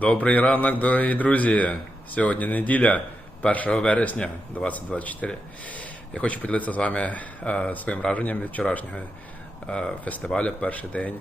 Добрий ранок, дорогі друзі! Сьогодні неділя, 1 вересня 2024. Я хочу поділитися з вами е, своїм враженням від вчорашнього е, фестивалю, перший день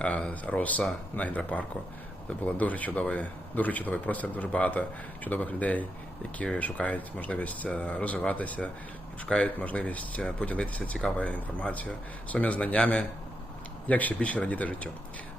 е, Роса на гідропарку. Це було дуже чудовий, дуже чудовий простір, дуже багато чудових людей, які шукають можливість розвиватися, шукають можливість поділитися цікавою інформацією, своїми знаннями, як ще більше радіти життю.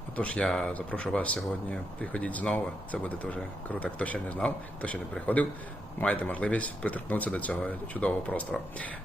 Отож, я запрошую вас сьогодні. Приходіть знову. Це буде дуже круто. Хто ще не знав, хто ще не приходив, маєте можливість приторкнутися до цього чудового простору.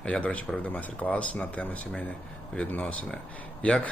Я, до речі, проведу майстер-клас на тему сімейні відносини. Як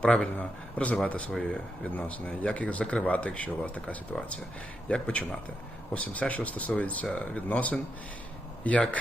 правильно розвивати свої відносини, як їх закривати, якщо у вас така ситуація, як починати. Ось все, що стосується відносин, як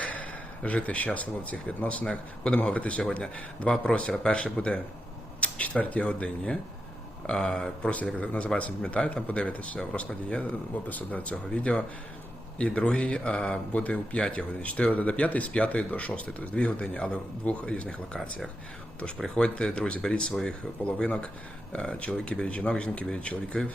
жити щасливо в цих відносинах. Будемо говорити сьогодні два простіри. Перший буде четвертій годині. А, Простір, як називається, пам'ятаю, там подивитися в розкладі є в опису до цього відео. І другий буде у 5 годині. 4 до 5, з 5 до 6, тобто 2 години, але в двох різних локаціях. Тож приходьте, друзі, беріть своїх половинок, чоловіки беріть жінок, жінки беріть чоловіків.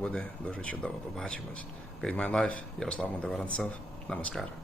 Буде дуже чудово. Побачимось. My life, Ярослав Мудavaранцев. Намаскар.